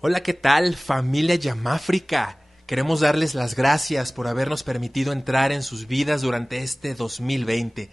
Hola, ¿qué tal familia Yamáfrica? Queremos darles las gracias por habernos permitido entrar en sus vidas durante este 2020.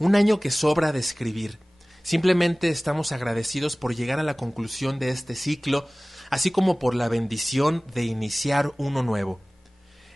Un año que sobra de escribir. Simplemente estamos agradecidos por llegar a la conclusión de este ciclo, así como por la bendición de iniciar uno nuevo.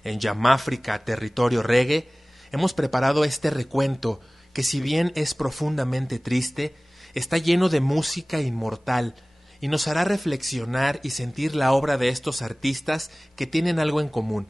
En Yamáfrica, territorio reggae, hemos preparado este recuento que si bien es profundamente triste, está lleno de música inmortal, y nos hará reflexionar y sentir la obra de estos artistas que tienen algo en común.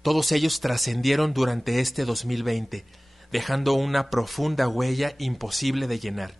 Todos ellos trascendieron durante este 2020, dejando una profunda huella imposible de llenar.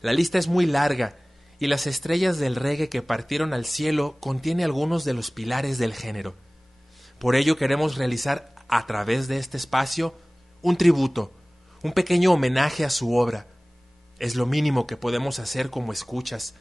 La lista es muy larga, y las estrellas del reggae que partieron al cielo contiene algunos de los pilares del género. Por ello queremos realizar a través de este espacio un tributo, un pequeño homenaje a su obra, es lo mínimo que podemos hacer como escuchas,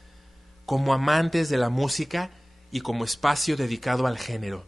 como amantes de la música y como espacio dedicado al género.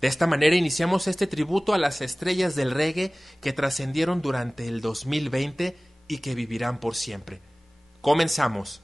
De esta manera iniciamos este tributo a las estrellas del reggae que trascendieron durante el 2020 y que vivirán por siempre. Comenzamos.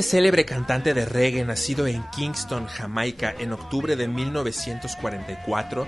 Este célebre cantante de reggae nacido en Kingston, Jamaica, en octubre de 1944,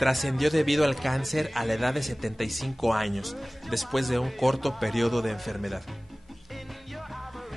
trascendió debido al cáncer a la edad de 75 años, después de un corto periodo de enfermedad.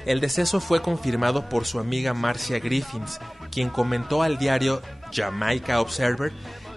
El deceso fue confirmado por su amiga Marcia Griffins, quien comentó al diario Jamaica Observer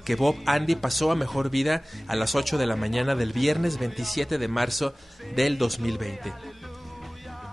que Bob Andy pasó a mejor vida a las 8 de la mañana del viernes 27 de marzo del 2020.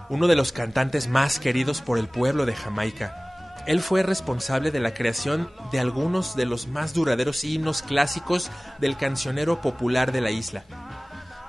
Uno de los cantantes más queridos por el pueblo de Jamaica. Él fue responsable de la creación de algunos de los más duraderos himnos clásicos del cancionero popular de la isla.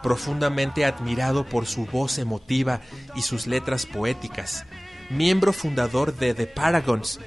Profundamente admirado por su voz emotiva y sus letras poéticas, miembro fundador de The Paragons,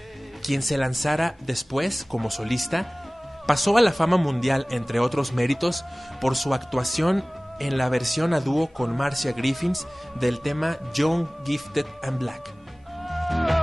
quien se lanzara después como solista Pasó a la fama mundial, entre otros méritos, por su actuación en la versión a dúo con Marcia Griffins del tema Young, Gifted and Black.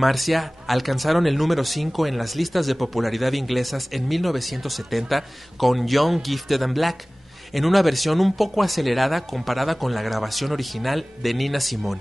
Marcia alcanzaron el número 5 en las listas de popularidad inglesas en 1970 con Young, Gifted and Black, en una versión un poco acelerada comparada con la grabación original de Nina Simone.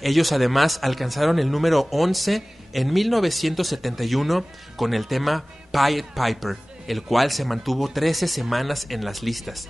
Ellos además alcanzaron el número 11 en 1971 con el tema Pied Piper, el cual se mantuvo 13 semanas en las listas.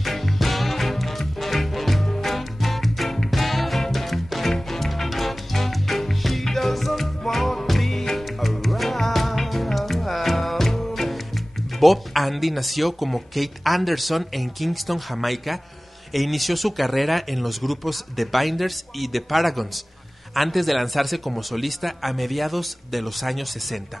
Bob Andy nació como Kate Anderson en Kingston, Jamaica, e inició su carrera en los grupos The Binders y The Paragons, antes de lanzarse como solista a mediados de los años 60.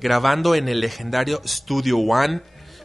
Grabando en el legendario Studio One,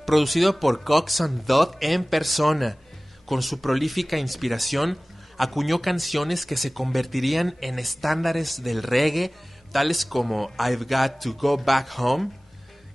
producido por Coxon Dodd en persona, con su prolífica inspiración, acuñó canciones que se convertirían en estándares del reggae, tales como I've Got to Go Back Home,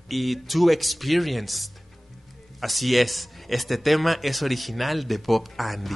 y Too Experienced. Así es, este tema es original de Bob Andy.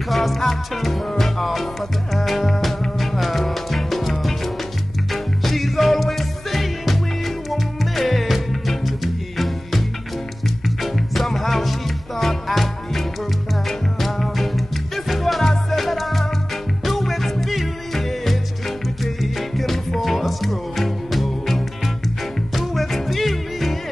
because I turn her off down.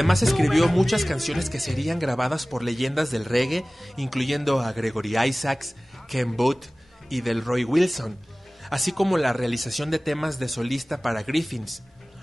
Además escribió muchas canciones que serían grabadas por leyendas del reggae, incluyendo a Gregory Isaacs, Ken Booth y del Roy Wilson, así como la realización de temas de solista para Griffins,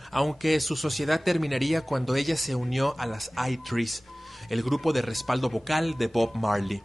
aunque su sociedad terminaría cuando ella se unió a las I-Trees, el grupo de respaldo vocal de Bob Marley.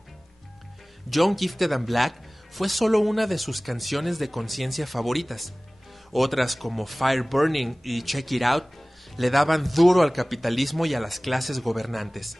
John Gifted and Black fue solo una de sus canciones de conciencia favoritas. Otras como Fire Burning y Check It Out le daban duro al capitalismo y a las clases gobernantes.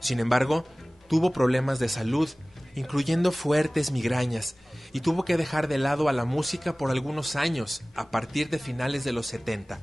Sin embargo, tuvo problemas de salud, incluyendo fuertes migrañas, y tuvo que dejar de lado a la música por algunos años, a partir de finales de los 70,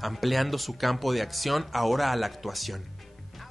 ampliando su campo de acción ahora a la actuación.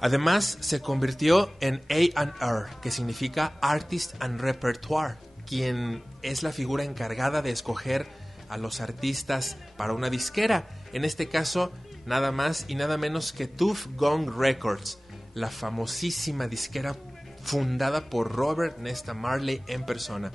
Además, se convirtió en A&R, que significa Artist and Repertoire, quien es la figura encargada de escoger a los artistas para una disquera, en este caso nada más y nada menos que Tuff Gong Records, la famosísima disquera fundada por Robert Nesta Marley en persona.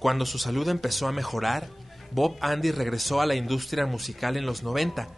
Cuando su salud empezó a mejorar, Bob Andy regresó a la industria musical en los 90.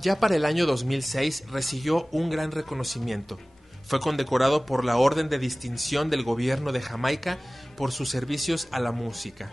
Ya para el año 2006 recibió un gran reconocimiento. Fue condecorado por la Orden de Distinción del Gobierno de Jamaica por sus servicios a la música.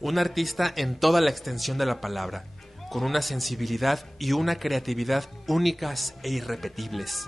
Un artista en toda la extensión de la palabra con una sensibilidad y una creatividad únicas e irrepetibles.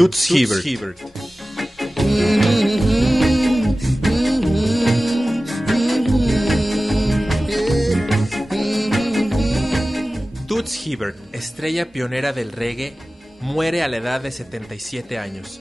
Toots Hibbert. Hibbert, estrella pionera del reggae, muere a la edad de 77 años.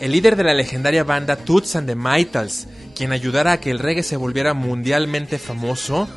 El líder de la legendaria banda Toots and the Maytals, quien ayudara a que el reggae se volviera mundialmente famoso,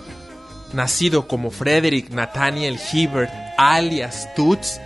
nacido como Frederick Nathaniel Hibbert alias Toots,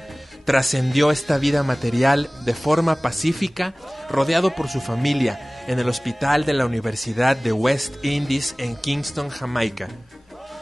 trascendió esta vida material de forma pacífica, rodeado por su familia, en el hospital de la Universidad de West Indies en Kingston, Jamaica,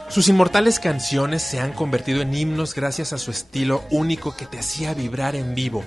sus inmortales canciones se han convertido en himnos gracias a su estilo único que te hacía vibrar en vivo.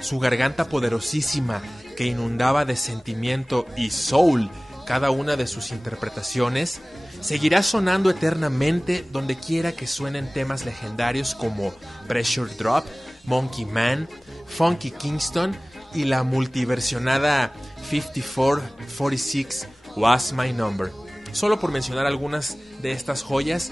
Su garganta poderosísima que inundaba de sentimiento y soul cada una de sus interpretaciones, seguirá sonando eternamente donde quiera que suenen temas legendarios como Pressure Drop, Monkey Man, Funky Kingston y la multiversionada 5446 Was My Number solo por mencionar algunas de estas joyas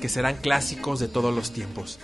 que serán clásicos de todos los tiempos.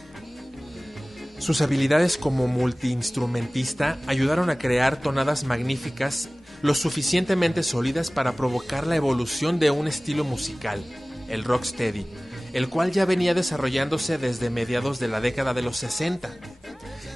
Sus habilidades como multiinstrumentista ayudaron a crear tonadas magníficas lo suficientemente sólidas para provocar la evolución de un estilo musical, el rocksteady, el cual ya venía desarrollándose desde mediados de la década de los 60.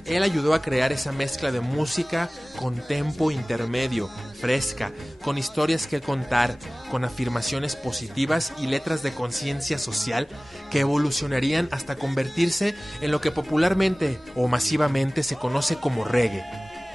Él ayudó a crear esa mezcla de música con tempo intermedio, fresca, con historias que contar, con afirmaciones positivas y letras de conciencia social que evolucionarían hasta convertirse en lo que popularmente o masivamente se conoce como reggae.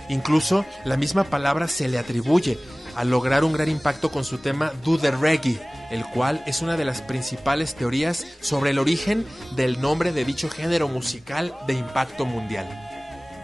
Incluso la misma palabra se le atribuye al lograr un gran impacto con su tema Do the Reggae, el cual es una de las principales teorías sobre el origen del nombre de dicho género musical de impacto mundial.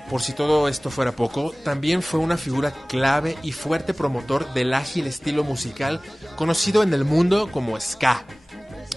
Por si todo esto fuera poco, también fue una figura clave y fuerte promotor del ágil estilo musical conocido en el mundo como ska,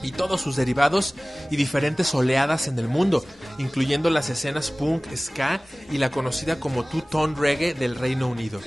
y todos sus derivados y diferentes oleadas en el mundo, incluyendo las escenas punk, ska y la conocida como two-tone reggae del Reino Unido.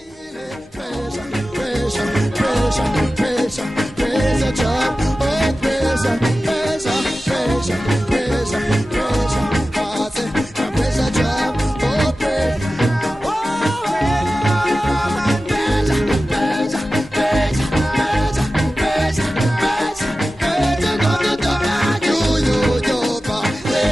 Praise pressure, pressure, job, oh, pressure.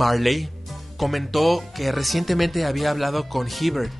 Marley comentó que recientemente había hablado con Hibbert.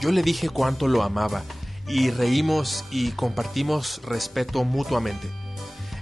Yo le dije cuánto lo amaba y reímos y compartimos respeto mutuamente.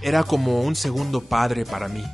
Era como un segundo padre para mí.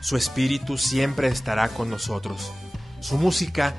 Su espíritu siempre estará con nosotros. Su música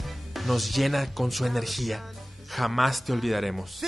nos llena con su energía. Jamás te olvidaremos.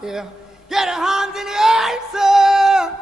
Get your hands in the air, sir.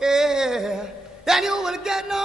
Yeah. Yeah. Yeah. Yeah.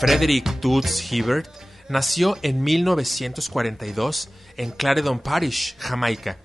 Frederick Toots Hibbert nació en 1942 en Clarendon Parish, Jamaica.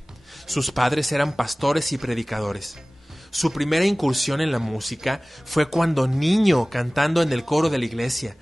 Sus padres eran pastores y predicadores. Su primera incursión en la música fue cuando niño cantando en el coro de la iglesia.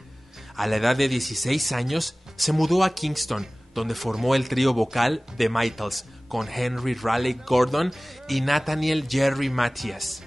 A la edad de 16 años se mudó a Kingston, donde formó el trío vocal The Mitals con Henry Raleigh Gordon y Nathaniel Jerry Matthias.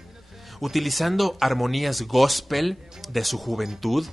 Utilizando armonías gospel de su juventud,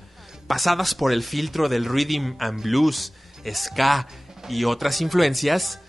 pasadas por el filtro del rhythm and blues, ska y otras influencias,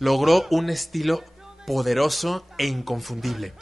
logró un estilo poderoso e inconfundible.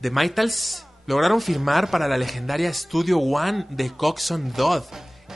The Mitals lograron firmar para la legendaria Studio One de Coxon Dodd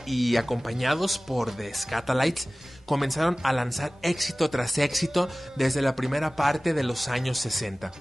y acompañados por The Scatalites comenzaron a lanzar éxito tras éxito desde la primera parte de los años 60.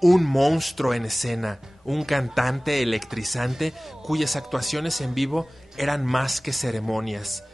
Un monstruo en escena, un cantante electrizante cuyas actuaciones en vivo eran más que ceremonias,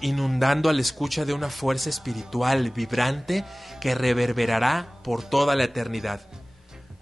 inundando al escucha de una fuerza espiritual vibrante que reverberará por toda la eternidad.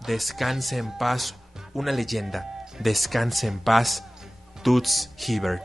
Descanse en paz, una leyenda. Descanse en paz, Toots Hibbert.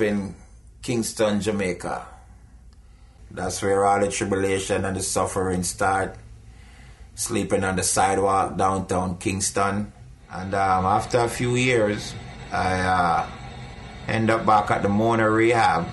In Kingston, Jamaica. That's where all the tribulation and the suffering start. Sleeping on the sidewalk downtown Kingston. And um, after a few years, I uh, end up back at the Mona Rehab.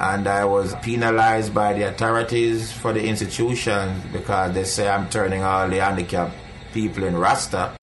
And I was penalized by the authorities for the institution because they say I'm turning all the handicapped people in Rasta.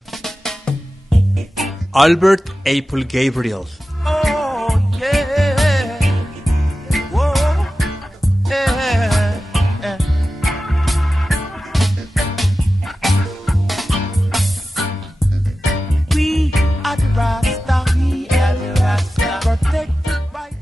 Albert Apple Gabriel.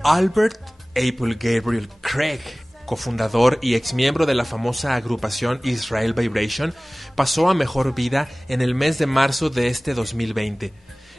Albert Apple Gabriel Craig, cofundador y exmiembro de la famosa agrupación Israel Vibration, pasó a mejor vida en el mes de marzo de este 2020.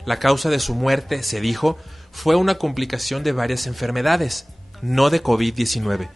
La causa de su muerte, se dijo, fue una complicación de varias enfermedades, no de COVID-19.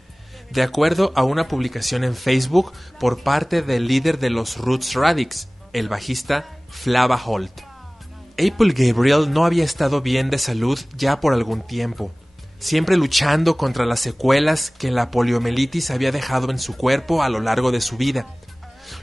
De acuerdo a una publicación en Facebook por parte del líder de los Roots Radix, el bajista Flava Holt. Apple Gabriel no había estado bien de salud ya por algún tiempo, siempre luchando contra las secuelas que la poliomielitis había dejado en su cuerpo a lo largo de su vida.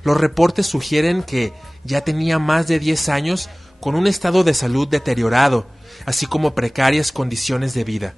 Los reportes sugieren que ya tenía más de 10 años con un estado de salud deteriorado, así como precarias condiciones de vida.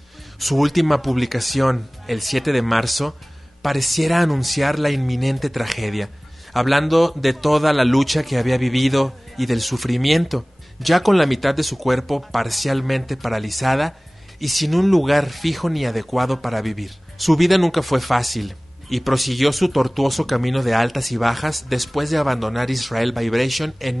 Su última publicación, el 7 de marzo, pareciera anunciar la inminente tragedia, hablando de toda la lucha que había vivido y del sufrimiento, ya con la mitad de su cuerpo parcialmente paralizada y sin un lugar fijo ni adecuado para vivir. Su vida nunca fue fácil, y prosiguió su tortuoso camino de altas y bajas después de abandonar Israel Vibration en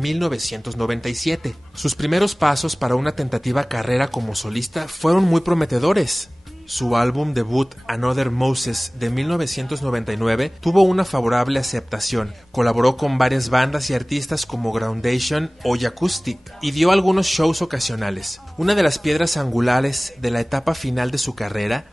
1997. Sus primeros pasos para una tentativa carrera como solista fueron muy prometedores. Su álbum debut Another Moses de 1999 tuvo una favorable aceptación. Colaboró con varias bandas y artistas como Groundation o Yakustic y dio algunos shows ocasionales. Una de las piedras angulares de la etapa final de su carrera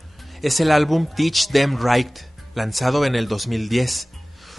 es el álbum Teach Them Right, lanzado en el 2010,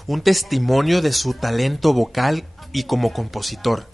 un testimonio de su talento vocal y como compositor.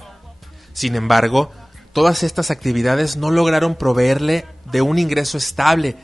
Sin embargo, todas estas actividades no lograron proveerle de un ingreso estable,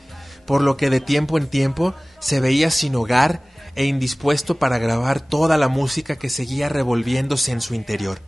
por lo que de tiempo en tiempo se veía sin hogar e indispuesto para grabar toda la música que seguía revolviéndose en su interior.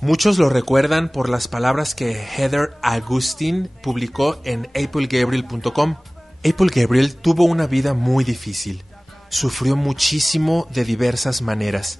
Muchos lo recuerdan por las palabras que Heather Agustin publicó en applegabriel.com. Apple Gabriel tuvo una vida muy difícil. Sufrió muchísimo de diversas maneras.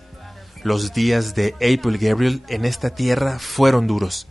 Los días de Apple Gabriel en esta tierra fueron duros.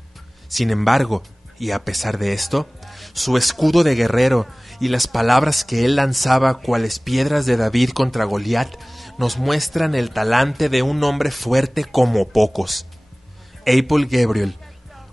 Sin embargo, y a pesar de esto, su escudo de guerrero y las palabras que él lanzaba cuales piedras de David contra Goliat nos muestran el talante de un hombre fuerte como pocos. Apple Gabriel,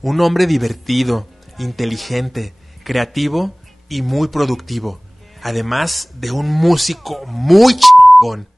un hombre divertido, inteligente, creativo y muy productivo, además de un músico muy chingón.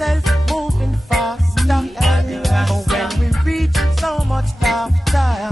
Find yourself moving faster. We are the Rasta. And when we reach so much laughter.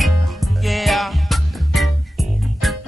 Yeah.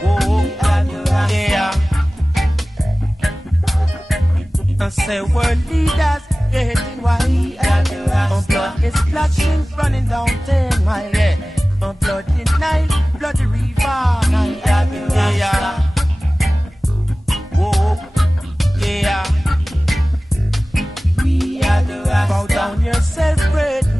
Whoa. We are the Rasta. Yeah. and say world leaders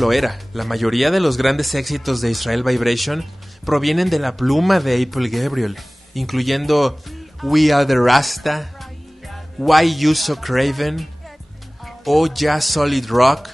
lo era. La mayoría de los grandes éxitos de Israel Vibration provienen de la pluma de Apple Gabriel, incluyendo We Are the Rasta, Why You So Craven, Oh Ya Solid Rock,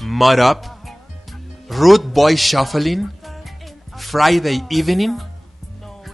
Mud Up, Rude Boy Shuffling, Friday Evening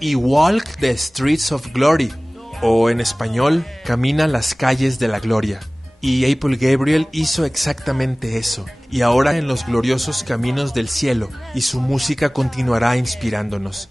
y Walk the Streets of Glory, o en español, Camina las calles de la gloria. Y Apple Gabriel hizo exactamente eso, y ahora en los gloriosos caminos del cielo, y su música continuará inspirándonos.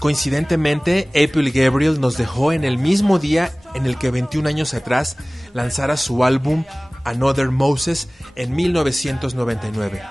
Coincidentemente, April Gabriel nos dejó en el mismo día en el que 21 años atrás lanzara su álbum Another Moses en 1999.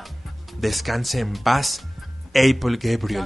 Descanse en paz, April Gabriel.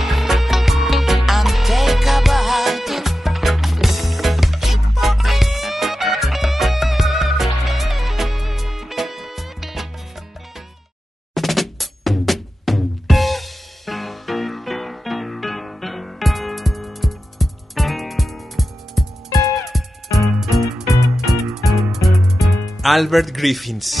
Albert Griffins.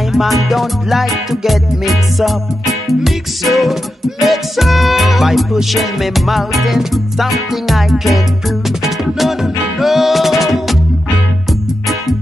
I man don't like to get mixed up Mix up, mix up. by pushing me mouth in something I can't prove. No, no, no, no.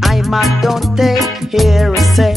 I man don't take hearsay.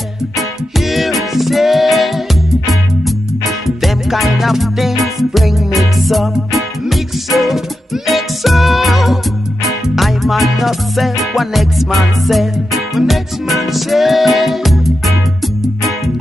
Here we say, Them kind of things bring mix up. mix up, mix up. Man not say what next man said. When next man say,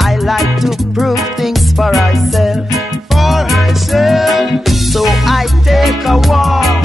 I like to prove things for myself. for myself. So I take a walk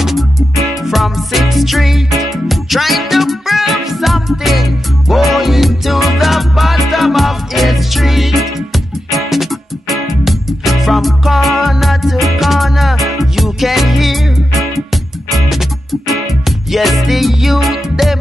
from 6th Street,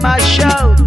a shout.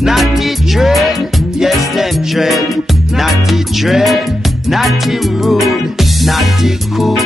Natty dread, yes, them dread. Natty dread, natty rude, natty cool.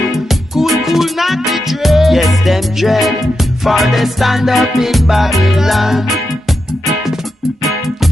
Cool, cool, not the dread. Yes, them dread, for they stand up in Babylon.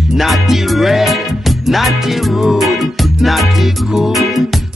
Natty red, natty rude, natty cool.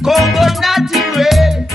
Congo natty.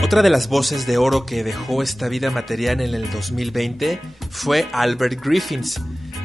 Otra de las voces de oro que dejó esta vida material en el 2020 fue Albert Griffins,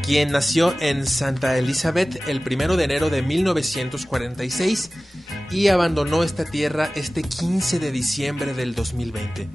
quien nació en Santa Elizabeth el 1 de enero de 1946 y abandonó esta tierra este 15 de diciembre del 2020.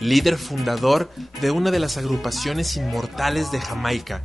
Líder fundador de una de las agrupaciones inmortales de Jamaica,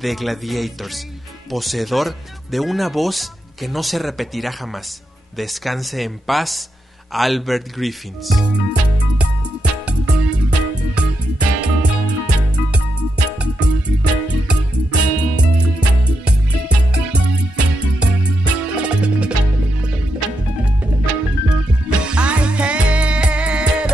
The Gladiators, poseedor de una voz que no se repetirá jamás. Descanse en paz, Albert Griffins.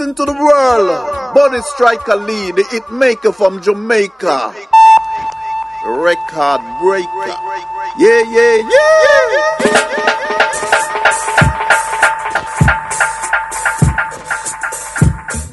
Introducing to the world, Body Striker Lee, the hit maker from Jamaica. Record breaker. Yeah, yeah, yeah.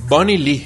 Bonnie Lee.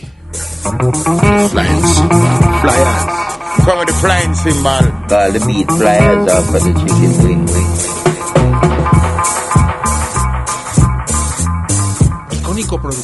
Flying cymbal. Flyers. Come with the flying cymbal. Call the beat flyers off of the chicken wing wing.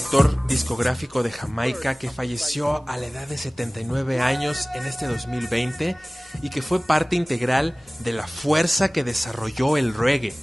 Productor discográfico de Jamaica que falleció a la edad de 79 años en este 2020 y que fue parte integral de la fuerza que desarrolló el reggae,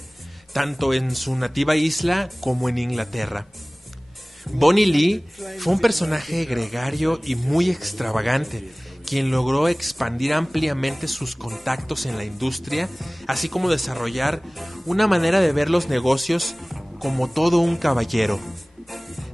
tanto en su nativa isla como en Inglaterra. Bonnie Lee fue un personaje gregario y muy extravagante, quien logró expandir ampliamente sus contactos en la industria, así como desarrollar una manera de ver los negocios como todo un caballero.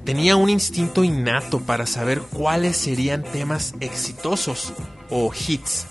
Tenía un instinto innato para saber cuáles serían temas exitosos o hits,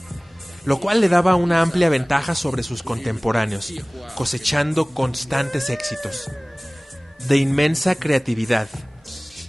lo cual le daba una amplia ventaja sobre sus contemporáneos, cosechando constantes éxitos. De inmensa creatividad,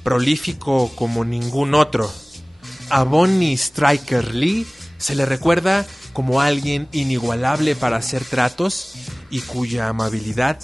prolífico como ningún otro, a Bonnie Striker Lee se le recuerda como alguien inigualable para hacer tratos y cuya amabilidad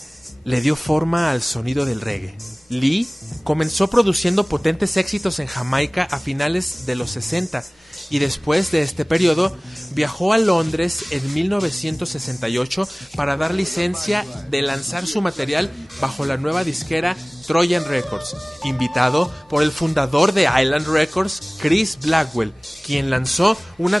le dio forma al sonido del reggae. Lee comenzó produciendo potentes éxitos en Jamaica a finales de los 60 y después de este periodo viajó a Londres en 1968 para dar licencia de lanzar su material bajo la nueva disquera Trojan Records, invitado por el fundador de Island Records, Chris Blackwell, quien lanzó una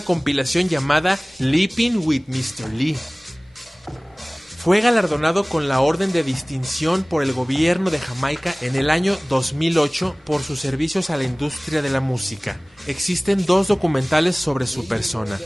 compilación llamada Leaping with Mr. Lee. Fue galardonado con la Orden de Distinción por el gobierno de Jamaica en el año 2008 por sus servicios a la industria de la música. Existen dos documentales sobre su persona.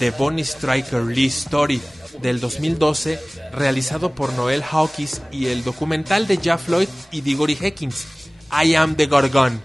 The Bonnie Striker Lee Story del 2012, realizado por Noel Hawkins, y el documental de Jeff Floyd y Digory Hawkins, I Am the Gorgon,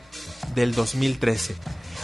del 2013.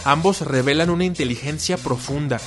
Ambos revelan una inteligencia profunda,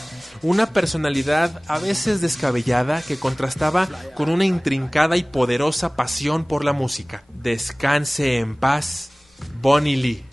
una personalidad a veces descabellada que contrastaba con una intrincada y poderosa pasión por la música. Descanse en paz, Bonnie Lee.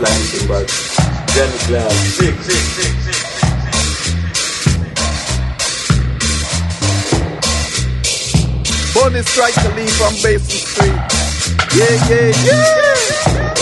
Flying. Johnny Clark. Six. Bonnie Striker Lee from Basin Street. Yeah, yeah, yeah.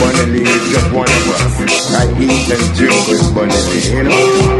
Bunny Lee is just one of us. I eat and drink with Bunny Lee, you know?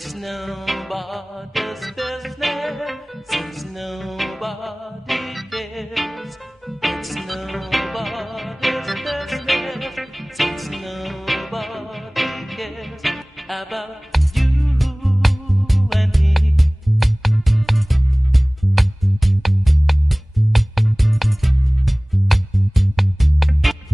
It's nobody's business. Since nobody cares. It's nobody's business. Since nobody cares about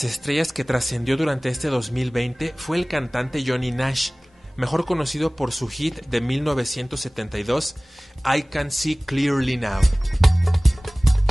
las estrellas que trascendió durante este 2020 fue el cantante Johnny Nash, mejor conocido por su hit de 1972, I Can See Clearly Now.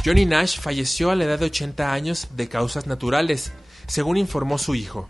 Johnny Nash falleció a la edad de 80 años de causas naturales, según informó su hijo.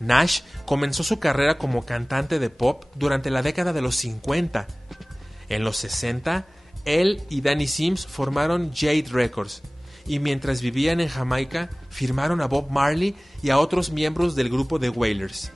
Nash comenzó su carrera como cantante de pop durante la década de los 50. En los 60, él y Danny Sims formaron Jade Records, y mientras vivían en Jamaica, firmaron a Bob Marley y a otros miembros del grupo de Wailers.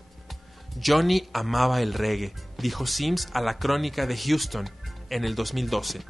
Johnny amaba el reggae, dijo Sims a la crónica de Houston en el 2012.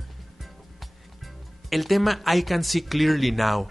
El tema I Can See Clearly Now,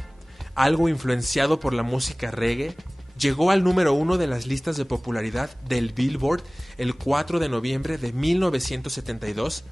algo influenciado por la música reggae, llegó al número uno de las listas de popularidad del Billboard el 4 de noviembre de 1972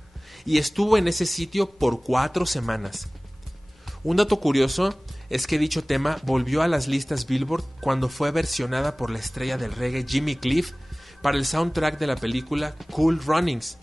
y estuvo en ese sitio por cuatro semanas. Un dato curioso es que dicho tema volvió a las listas Billboard cuando fue versionada por la estrella del reggae Jimmy Cliff para el soundtrack de la película Cool Runnings,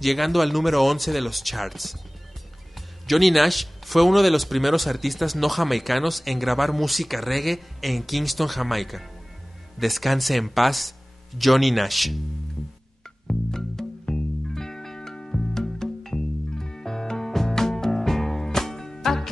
llegando al número 11 de los charts. Johnny Nash fue uno de los primeros artistas no jamaicanos en grabar música reggae en Kingston, Jamaica. Descanse en paz, Johnny Nash.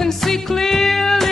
Can see clearly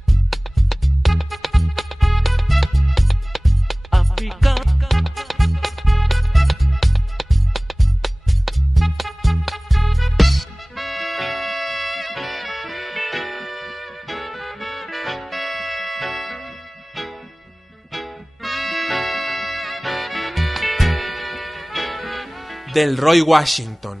del Roy Washington.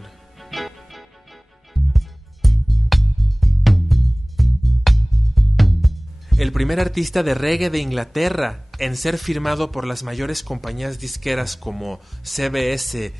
El primer artista de reggae de Inglaterra en ser firmado por las mayores compañías disqueras como CBS,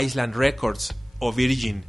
Island Records o Virgin.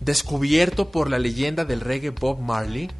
Descubierto por la leyenda del reggae Bob Marley,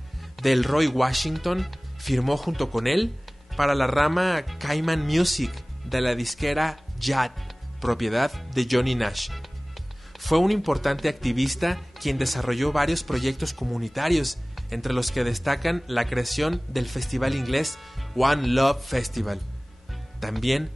del Roy Washington firmó junto con él para la rama Cayman Music de la disquera Jad, propiedad de Johnny Nash. Fue un importante activista quien desarrolló varios proyectos comunitarios, entre los que destacan la creación del festival inglés One Love Festival. También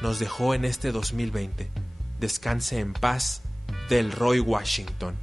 nos dejó en este 2020. Descanse en paz del Roy Washington.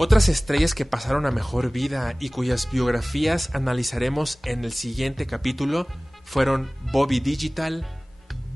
Otras estrellas que pasaron a mejor vida y cuyas biografías analizaremos en el siguiente capítulo fueron Bobby Digital,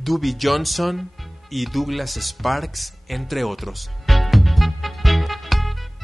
Doobie Johnson y Douglas Sparks, entre otros.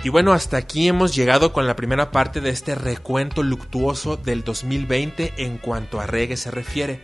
Y bueno, hasta aquí hemos llegado con la primera parte de este recuento luctuoso del 2020 en cuanto a reggae se refiere.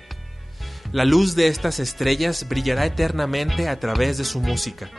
La luz de estas estrellas brillará eternamente a través de su música.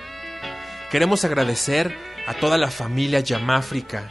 Queremos agradecer a toda la familia Yamáfrica.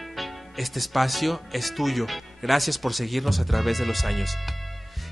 Este espacio es tuyo. Gracias por seguirnos a través de los años.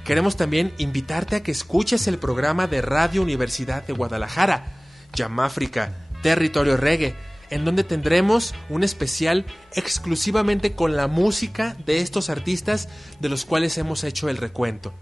Queremos también invitarte a que escuches el programa de Radio Universidad de Guadalajara, Yamáfrica, Territorio Reggae, en donde tendremos un especial exclusivamente con la música de estos artistas de los cuales hemos hecho el recuento,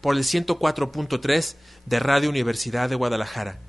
por el 104.3 de Radio Universidad de Guadalajara.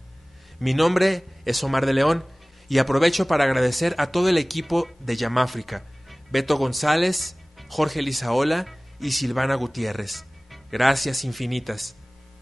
Mi nombre es Omar de León y aprovecho para agradecer a todo el equipo de Yamáfrica, Beto González, Jorge Lizaola y Silvana Gutiérrez. Gracias infinitas.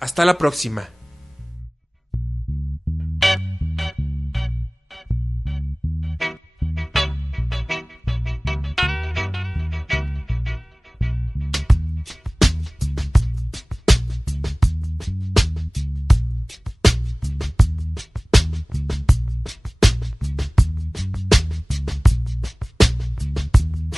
Hasta la próxima.